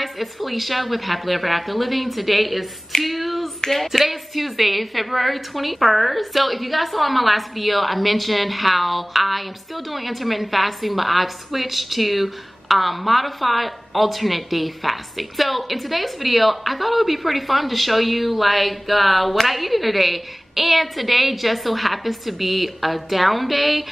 guys, it's Felicia with Happily Ever After Living. Today is Tuesday. Today is Tuesday, February 21st. So if you guys saw in my last video, I mentioned how I am still doing intermittent fasting, but I've switched to um, modified alternate day fasting. So in today's video, I thought it would be pretty fun to show you like uh, what I eat in a day. And today just so happens to be a down day,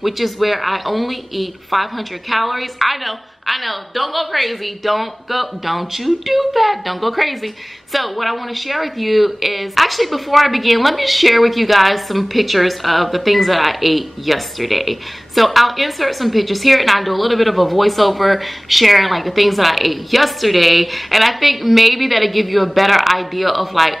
which is where I only eat 500 calories. I know, I know, don't go crazy. Don't go, don't you do that. Don't go crazy. So what I want to share with you is, actually before I begin, let me share with you guys some pictures of the things that I ate yesterday. So I'll insert some pictures here and I'll do a little bit of a voiceover sharing like the things that I ate yesterday. And I think maybe that'll give you a better idea of like,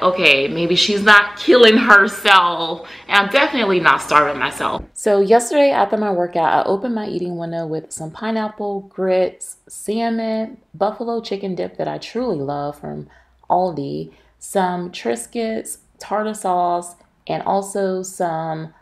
okay, maybe she's not killing herself and I'm definitely not starving myself. So yesterday after my workout, I opened my eating window with some pineapple, grits, salmon, buffalo chicken dip that I truly love from Aldi, some Triscuits, tartar sauce, and also some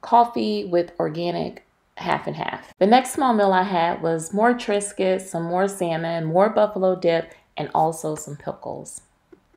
coffee with organic half and half. The next small meal I had was more Triscuits, some more salmon, more buffalo dip, and also some pickles.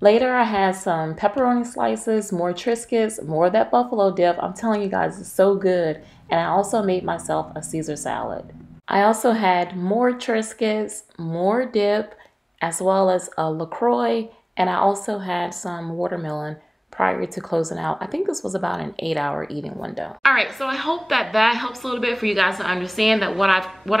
Later, I had some pepperoni slices, more Triscuits, more of that buffalo dip. I'm telling you guys, it's so good. And I also made myself a Caesar salad. I also had more Triscuits, more dip, as well as a LaCroix, and I also had some watermelon prior to closing out. I think this was about an eight hour eating window. All right, so I hope that that helps a little bit for you guys to understand that what I've what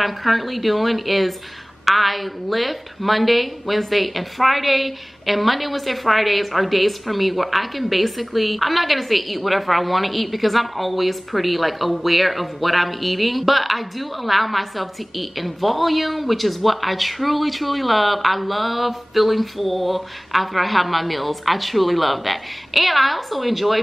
I'm currently doing is I lift Monday, Wednesday, and Friday. And Monday, Wednesday, Fridays are days for me where I can basically, I'm not gonna say eat whatever I wanna eat because I'm always pretty like aware of what I'm eating. But I do allow myself to eat in volume, which is what I truly, truly love. I love feeling full after I have my meals. I truly love that. And I also enjoy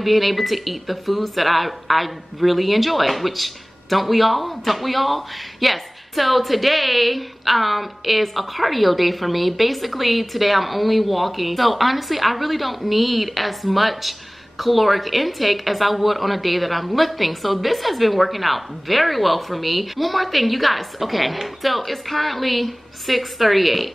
being able to eat the foods that I, I really enjoy, which don't we all? Don't we all? Yes, so today um, is a cardio day for me. Basically, today I'm only walking. So honestly, I really don't need as much caloric intake as I would on a day that I'm lifting. So this has been working out very well for me. One more thing, you guys. Okay, so it's currently 6.38.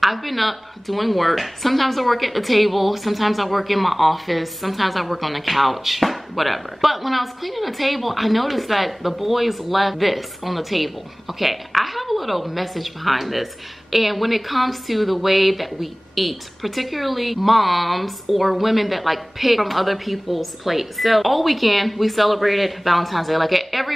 I've been up doing work. Sometimes I work at the table. Sometimes I work in my office. Sometimes I work on the couch, whatever. But when I was cleaning the table, I noticed that the boys left this on the table. Okay, I have a little message behind this. And when it comes to the way that we eat, particularly moms or women that like pick from other people's plates. So all weekend we celebrated Valentine's Day. Like at every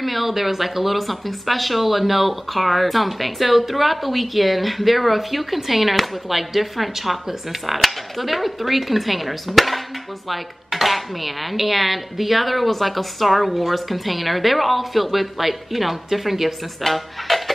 meal there was like a little something special, a note, a card, something. So throughout the weekend there were a few containers with like different chocolates inside of them. So there were three containers. One was like Batman and the other was like a Star Wars container. They were all filled with like, you know, different gifts and stuff.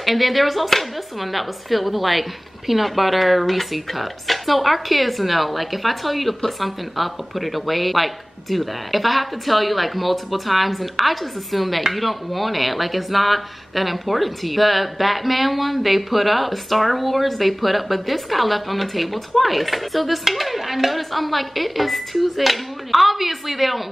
And then there was also this one that was filled with like peanut butter Reese cups. So our kids know, like if I tell you to put something up or put it away, like do that. If I have to tell you like multiple times and I just assume that you don't want it, like it's not that important to you. The Batman one they put up, the Star Wars they put up, but this got left on the table twice. So this morning I noticed, I'm like, it is Tuesday morning. Obviously they don't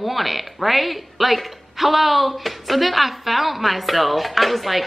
want it, right? Like, hello? So then I found myself, I was like,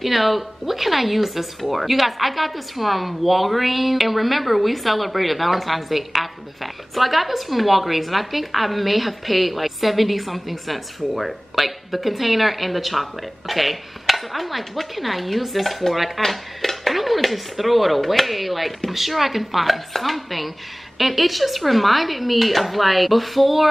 you know, what can I use this for? You guys, I got this from Walgreens. And remember, we celebrated Valentine's Day after the fact. So I got this from Walgreens and I think I may have paid like 70 something cents for it. Like the container and the chocolate, okay? So I'm like, what can I use this for? Like I, I don't wanna just throw it away. Like I'm sure I can find something and it just reminded me of like before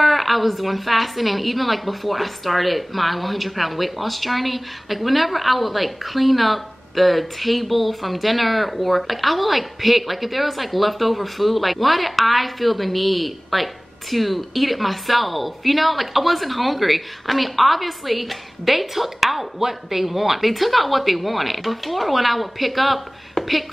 i was doing fasting and even like before i started my 100 pound weight loss journey like whenever i would like clean up the table from dinner or like i would like pick like if there was like leftover food like why did i feel the need like to eat it myself you know? Like i wasn't hungry. I mean obviously they took out what they want. They took out what they wanted. Before when i would pick up pick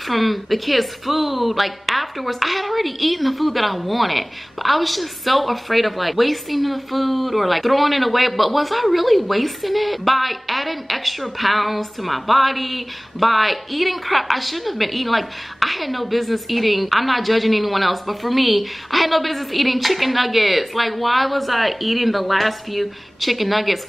from the kids food like afterwards i had already eaten the food that i wanted. But i was just so afraid of like wasting the food or like throwing it away. But was i really wasting it? By adding extra pounds to my body by eating crap i shouldn't have been eating. Like i had no business eating i'm not judging anyone else but for me i had no business eating chicken nuggets like why was i eating the last few chicken nuggets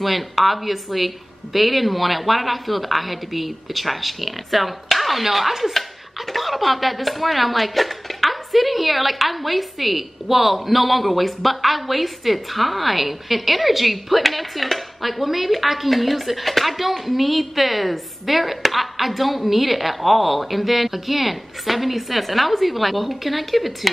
when obviously they didn't want it why did i feel that i had to be the trash can so i don't know i just i thought about that this morning i'm like i'm sitting here like I'm wasting, well, no longer waste, but I wasted time and energy putting into like, well, maybe I can use it. I don't need this. There, I, I don't need it at all. And then again, 70 cents. And I was even like, well, who can I give it to?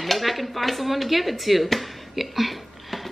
Maybe I can find someone to give it to. Yeah.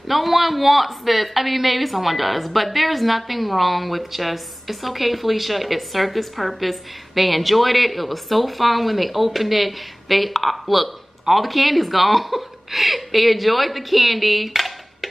No one wants this. I mean, maybe someone does, but there's nothing wrong with just, it's okay, Felicia. It served its purpose. They enjoyed it. It was so fun when they opened it. They, uh, look, all the candy's gone. they enjoyed the candy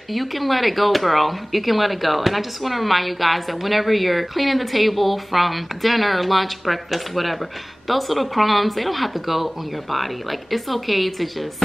you can let it go girl you can let it go and i just want to remind you guys that whenever you're cleaning the table from dinner lunch breakfast whatever those little crumbs they don't have to go on your body like it's okay to just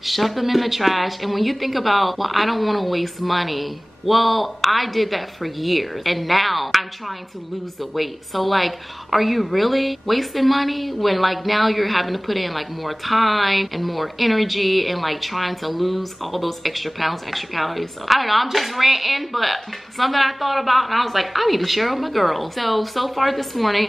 shove them in the trash. And when you think about well i don't want to waste money. Well i did that for years and now i'm trying to lose the weight. So like are you really wasting money when like now you're having to put in like more time and more energy and like trying to lose all those extra pounds extra calories? So i don't know i'm just ranting but something i thought about and i was like i need to share with my girls so so far this morning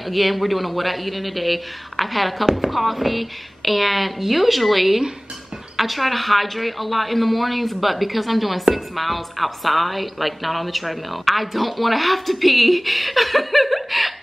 again we're doing a what i eat in a day. I've had a cup of coffee and usually I try to hydrate a lot in the mornings, but because I'm doing six miles outside, like not on the treadmill, I don't want to have to pee.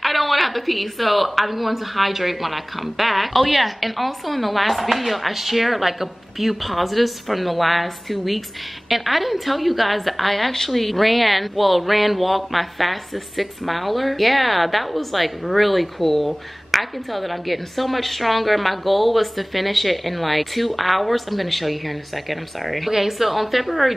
I don't want to have to pee. So I'm going to hydrate when I come back. Oh yeah, and also in the last video, I shared like a few positives from the last two weeks. And I didn't tell you guys that I actually ran, well, ran, walked my fastest six miler. Yeah, that was like really cool. I can tell that I'm getting so much stronger. My goal was to finish it in like two hours. I'm gonna show you here in a second, I'm sorry. Okay, so on February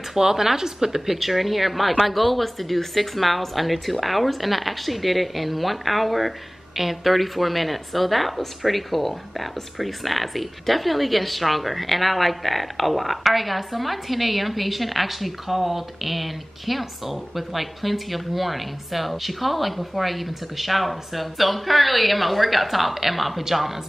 12th, and I'll just put the picture in here, my, my goal was to do six miles under two hours, and I actually did it in one hour and 34 minutes. So that was pretty cool. That was pretty snazzy. Definitely getting stronger and i like that a lot. All right guys so my 10 a.m patient actually called and canceled with like plenty of warning. So she called like before i even took a shower. So so i'm currently in my workout top and my pajamas.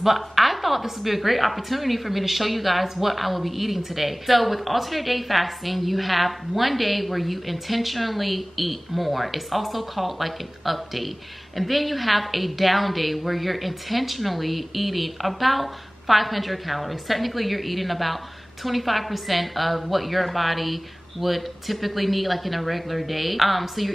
But i thought this would be a great opportunity for me to show you guys what i will be eating today. So with alternate day fasting you have one day where you intentionally eat more. It's also called like an up day and then you have a down day where you're intentionally eating about 500 calories. Technically, you're eating about 25% of what your body would typically need like in a regular day. Um, so you're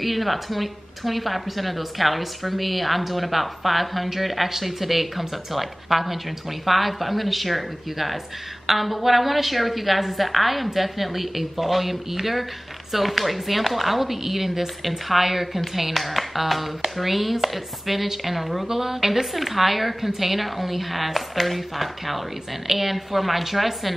eating about 20, 25% of those calories. For me, I'm doing about 500. Actually, today it comes up to like 525, but I'm gonna share it with you guys. Um, but what I wanna share with you guys is that I am definitely a volume eater. So for example, I will be eating this entire container of greens. It's spinach and arugula. And this entire container only has 35 calories in it. And for my dressing,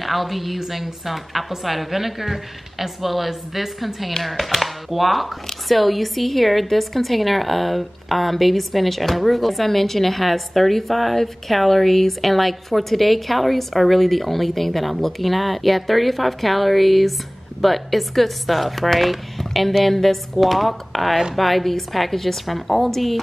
I'll be using some apple cider vinegar as well as this container of guac. So you see here, this container of um, baby spinach and arugula. As I mentioned, it has 35 calories. And like for today, calories are really the only thing that I'm looking at. Yeah, 35 calories, but it's good stuff, right? And then this guac, I buy these packages from Aldi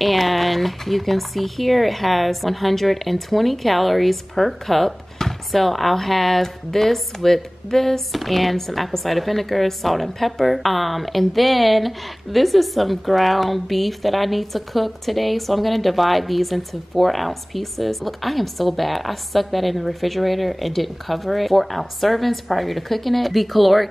and you can see here it has 120 calories per cup so I'll have this with this and some apple cider vinegar, salt and pepper. Um, and then this is some ground beef that I need to cook today. So I'm gonna divide these into four ounce pieces. Look, I am so bad. I stuck that in the refrigerator and didn't cover it. Four ounce servings prior to cooking it. The caloric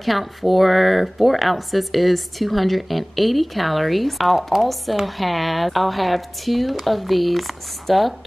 count for four ounces is 280 calories. I'll also have, I'll have two of these stuffed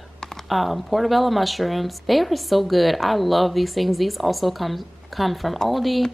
um, portobello mushrooms. They are so good. I love these things. These also come come from Aldi.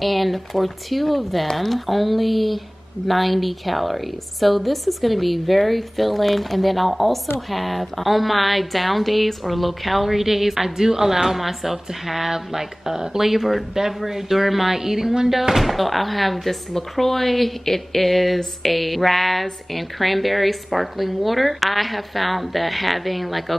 And for two of them, only 90 calories. So this is gonna be very filling. And then I'll also have on my down days or low calorie days, I do allow myself to have like a flavored beverage during my eating window. So I'll have this LaCroix. It is a raz and cranberry sparkling water. I have found that having like a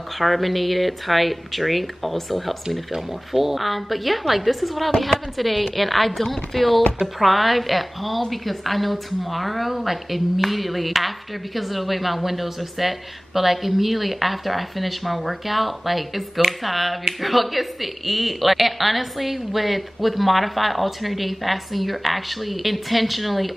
carbonated type drink also helps me to feel more full. Um, but yeah, like this is what I'll be having today. And I don't feel deprived at all because I know tomorrow tomorrow like immediately after because of the way my windows are set but like immediately after i finish my workout like it's go time your girl gets to eat like and honestly with with modified alternate day fasting you're actually intentionally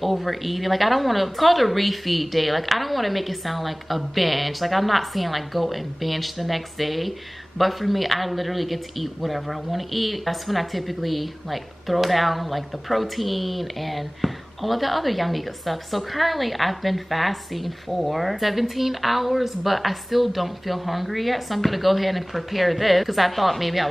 overeating like i don't want to it's called a refeed day like i don't want to make it sound like a binge like i'm not saying like go and binge the next day but for me i literally get to eat whatever i want to eat. That's when i typically like throw down like the protein and all of the other yummy good stuff. So currently i've been fasting for 17 hours but i still don't feel hungry yet. So i'm gonna go ahead and prepare this because i thought maybe i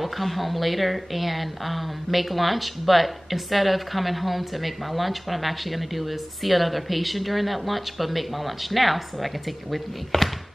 would come home later and um, make lunch. But instead of coming home to make my lunch what i'm actually gonna do is see another patient during that lunch but make my lunch now so i can take it with me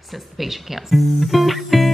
since the patient can't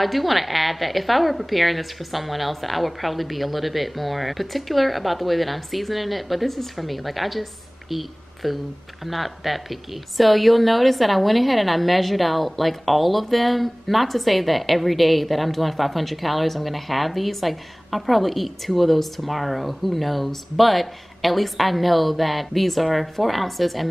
I do want to add that if I were preparing this for someone else, I would probably be a little bit more particular about the way that I'm seasoning it. But this is for me. Like, I just eat food. I'm not that picky. So you'll notice that I went ahead and I measured out like all of them. Not to say that every day that I'm doing 500 calories, I'm gonna have these. Like I'll probably eat two of those tomorrow, who knows? But at least I know that these are four ounces and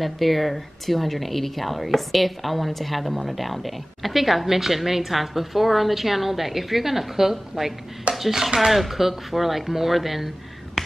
that they're 280 calories if I wanted to have them on a down day. I think I've mentioned many times before on the channel that if you're gonna cook, like just try to cook for like more than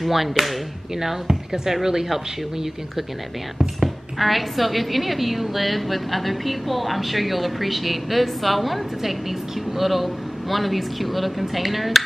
one day, you know, because that really helps you when you can cook in advance. All right, so if any of you live with other people, I'm sure you'll appreciate this. So I wanted to take these cute little, one of these cute little containers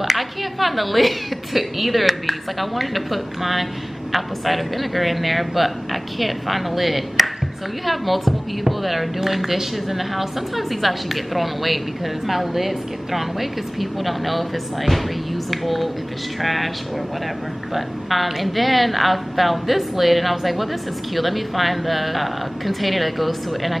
but I can't find the lid to either of these. Like I wanted to put my apple cider vinegar in there, but I can't find the lid. So you have multiple people that are doing dishes in the house. Sometimes these actually get thrown away because my lids get thrown away because people don't know if it's like reusable, if it's trash or whatever. But um, And then I found this lid and I was like, well, this is cute. Let me find the uh, container that goes to it. And I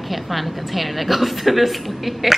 can't find the container that goes to this lid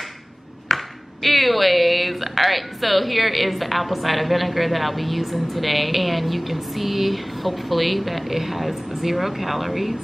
anyways all right so here is the apple cider vinegar that i'll be using today. And you can see hopefully that it has zero calories.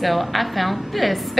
So i found this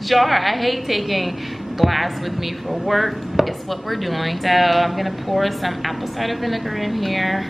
jar. I hate taking glass with me for work. It's what we're doing. So i'm gonna pour some apple cider vinegar in here.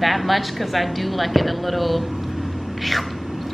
That much because i do like it a little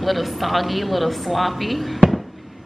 little soggy little sloppy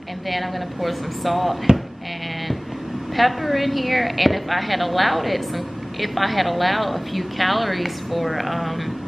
and then I'm gonna pour some salt and pepper in here. And if I had allowed it some if I had allowed a few calories for um,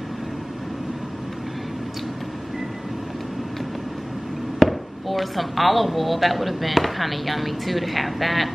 for some olive oil that would have been kind of yummy too to have that.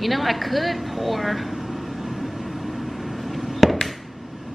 You know I could pour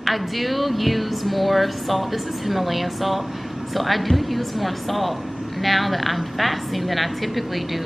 I do use more salt. This is Himalayan salt. So I do use more salt now that I'm fasting than I typically do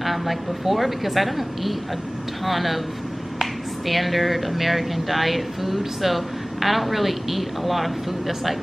um, like before because I don't eat a ton of standard American diet food. So I don't really eat a lot of food that's like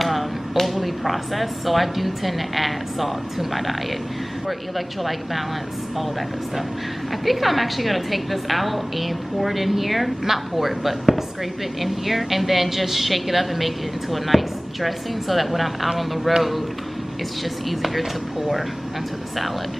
um, overly processed. So I do tend to add salt to my diet for electrolyte balance, all that good stuff. I think I'm actually gonna take this out and pour it in here. Not pour it, but scrape it in here and then just shake it up and make it into a nice dressing so that when I'm out on the road, it's just easier to pour onto the salad.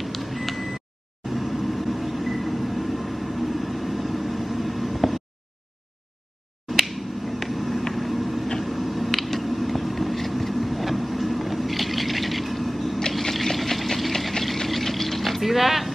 See that?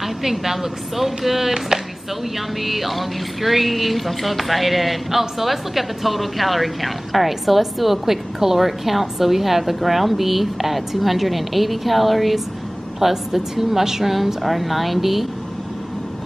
I think that looks so good so yummy all these greens. I'm so excited. Oh so let's look at the total calorie count. All right so let's do a quick caloric count. So we have the ground beef at 280 calories plus the two mushrooms are 90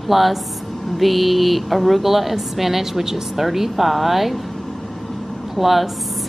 plus the arugula and spinach which is 35 plus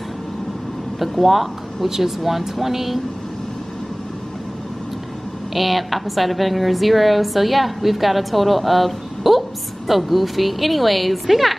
the guac which is 120 and apple cider vinegar zero. So yeah we've got a total of Oops, so goofy. Anyways, they got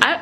I,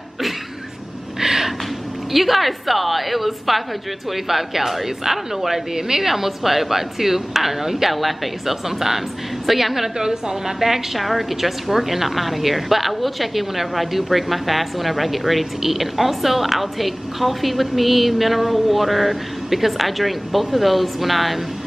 you guys saw it was 525 calories. I don't know what i did. Maybe i multiplied it by two i don't know. You gotta laugh at yourself sometimes. So yeah i'm gonna throw this all in my bag shower get dressed for work and i'm out of here. But i will check in whenever i do break my fast and whenever i get ready to eat. And also i'll take coffee with me mineral water because i drink both of those when i'm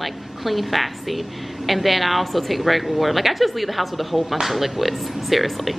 like clean fasting. And then I also take regular water. Like I just leave the house with a whole bunch of liquids, seriously.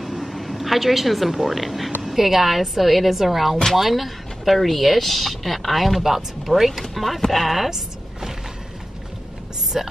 Hydration is important. Okay guys, so it is around 1.30ish and I am about to break my fast. So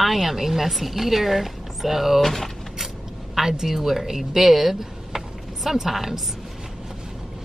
I am a messy eater. So I do wear a bib sometimes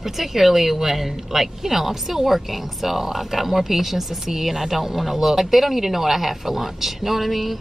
particularly when like you know i'm still working so i've got more patients to see and i don't want to look like they don't need to know what i have for lunch you know what i mean?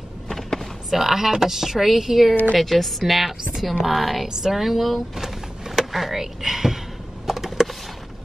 So i have this tray here that just snaps to my steering wheel all right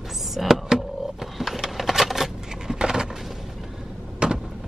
so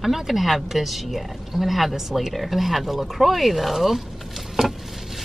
i'm not gonna have this yet. I'm gonna have this later. I'm gonna have the lacroix though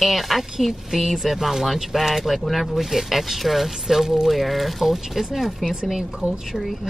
and I keep these in my lunch bag. Like whenever we get extra silverware, poultry. Isn't there a fancy name? Poultry?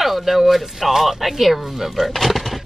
I don't know what it's called. I can't remember.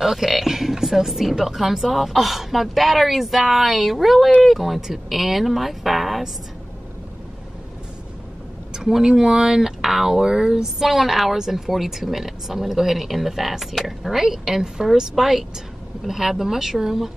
Okay, so seatbelt comes off. Oh, my battery's dying. Really? Going to end my fast. 21 hours 21 hours and 42 minutes so i'm gonna go ahead and end the fast here all right and first bite i'm gonna have the mushroom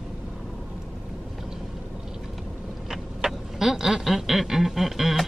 That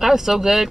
was so good.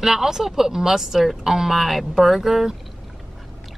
And I also put mustard on my burger.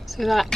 See that?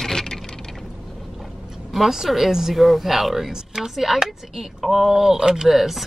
Mustard is zero calories. Now see, I get to eat all of this.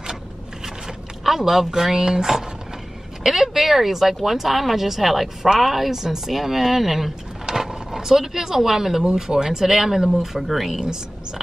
I love greens. And it varies. Like one time I just had like fries and salmon and so it depends on what I'm in the mood for. And today I'm in the mood for greens. So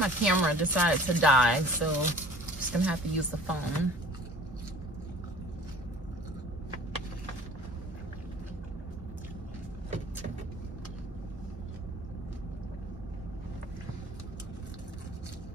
my camera decided to die, so I'm just gonna have to use the phone.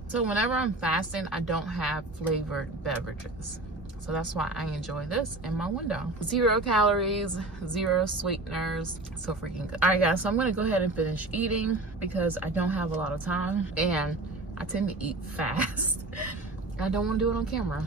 So whenever I'm fasting, I don't have flavored beverages. So that's why I enjoy this in my window. Zero calories, zero sweeteners, so freaking good. All right guys, so I'm gonna go ahead and finish eating because I don't have a lot of time and I tend to eat fast. I don't want to do it on camera.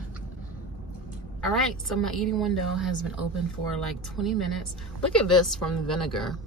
All right, so my eating window has been open for like 20 minutes. Look at this from the vinegar.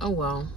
Oh well,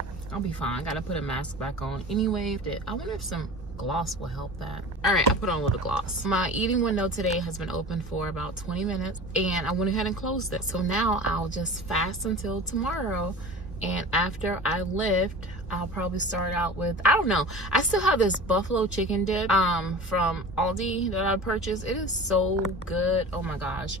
I'll be fine. Gotta put a mask back on anyway. I wonder if some gloss will help that. All right, I put on a little gloss. My eating window today has been open for about 20 minutes and I went ahead and closed it. So now I'll just fast until tomorrow. And after I lift, I'll probably start out with, I don't know. I still have this buffalo chicken dip um, from Aldi that I purchased. It is so good. Oh my gosh.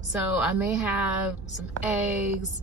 So I may have some eggs.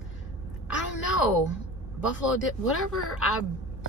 I don't know. Buffalo dip, whatever I,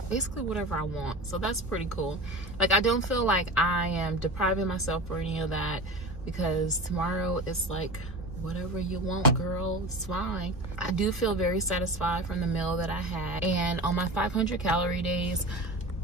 basically whatever I want. So that's pretty cool. Like I don't feel like I am depriving myself for any of that because tomorrow it's like whatever you want girl it's fine. I do feel very satisfied from the meal that i had. And on my 500 calorie days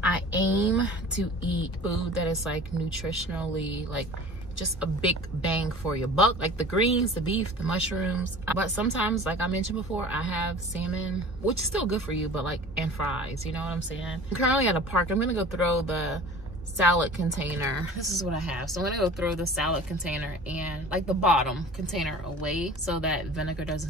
i aim to eat food that is like nutritionally like just a big bang for your buck like the greens the beef the mushrooms. But sometimes like i mentioned before i have salmon which is still good for you but like and fries you know what i'm saying? I'm currently at a park. I'm gonna go throw the salad container. This is what I have. So I'm gonna go throw the salad container and like the bottom container away so that vinegar doesn't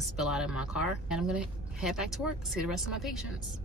spill out in my car. And I'm gonna head back to work, see the rest of my patients.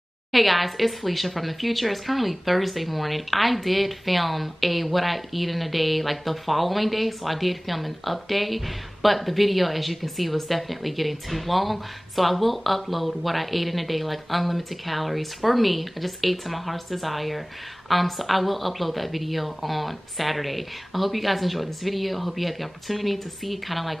Hey guys, it's Felicia from the future. It's currently Thursday morning. I did film a what I eat in a day like the following day. So I did film an update, but the video as you can see was definitely getting too long. So I will upload what I ate in a day like unlimited calories for me. I just ate to my heart's desire. Um, so I will upload that video on Saturday. I hope you guys enjoyed this video. I hope you had the opportunity to see kind of like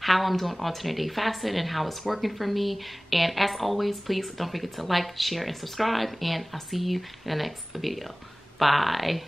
how I'm doing alternate day fasting and how it's working for me. And as always, please don't forget to like, share, and subscribe. And I'll see you in the next video. Bye.